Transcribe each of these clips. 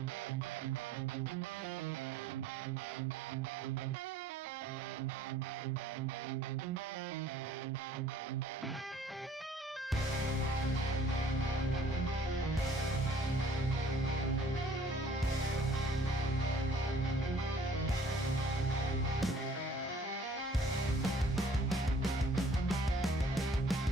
Thank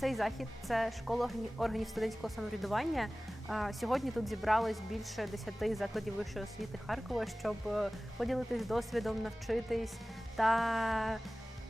Цей захід це школа органі- органів студентського самоврядування. Сьогодні тут зібралось більше 10 закладів вищої освіти Харкова, щоб е, поділитись досвідом, навчитись та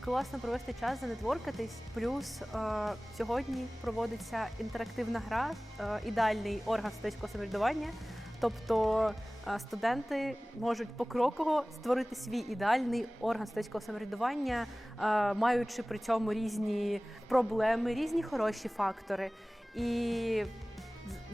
класно провести час, занетворкатись. Плюс е, сьогодні проводиться інтерактивна гра, е, ідеальний орган студентського самоврядування. Тобто е, студенти можуть покроково створити свій ідеальний орган студентського самоврядування, е, маючи при цьому різні проблеми, різні хороші фактори. І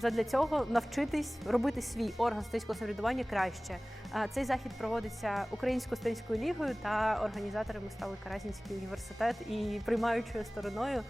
задля цього навчитись робити свій орган студентського самоврядування краще. Е, Цей захід проводиться Українською студентською лігою та організаторами стали Каразінський університет і приймаючою стороною.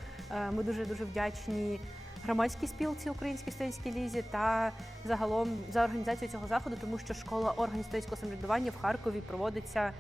Ми дуже дуже вдячні громадській спілці Українській студентській лізі та загалом за організацію цього заходу, тому що школа органів студентського самоврядування в Харкові проводиться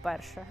вперше.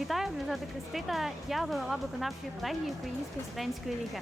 Вітаю, мене звати Кристина. Я голова виконавчої колегії Української студентської ліги.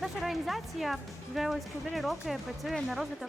Наша організація вже ось 4 роки працює на розвиток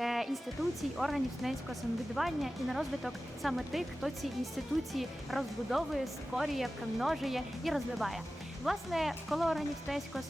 е, інституцій, органів студентського самоврядування і на розвиток саме тих, хто ці інституції розбудовує, створює, примножує і розвиває. Власне, школа органів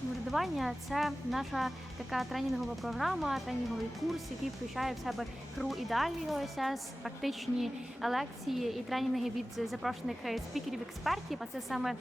самоврядування це наша така тренінгова програма, тренінговий курс, який включає в себе гру ідеальний ОСС, практичні лекції і тренінги від запрошених е, спікерів-експертів. А це саме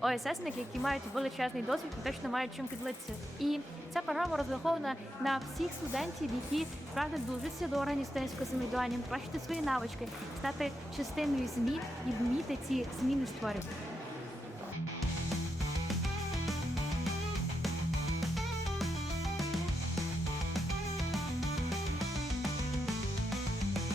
ОССники, які мають величезний досвід і точно мають чим підлитися. І ця програма розрахована на всіх студентів, які прагнуть долучитися до органів студентського самоврядування, покращити свої навички, стати частиною змін і вміти ці зміни створювати.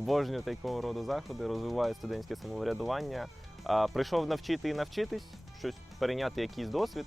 Обожнюю такого роду заходи, розвиваю студентське самоврядування. Прийшов навчити і навчитись, щось перейняти якийсь досвід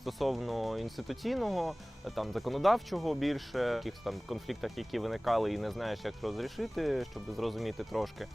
стосовно інституційного, там законодавчого більше, якихось там конфліктах, які виникали, і не знаєш, як розрішити, щоб зрозуміти трошки.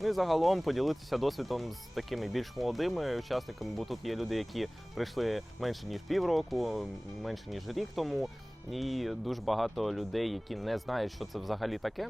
Ну і загалом поділитися досвідом з такими більш молодими учасниками, бо тут є люди, які прийшли менше ніж півроку, менше ніж рік тому, і дуже багато людей, які не знають, що це взагалі таке.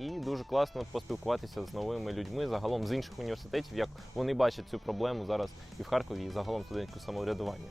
І дуже класно поспілкуватися з новими людьми загалом з інших університетів, як вони бачать цю проблему зараз і в Харкові, і загалом студентського самоврядування.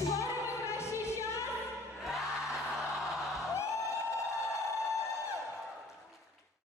What?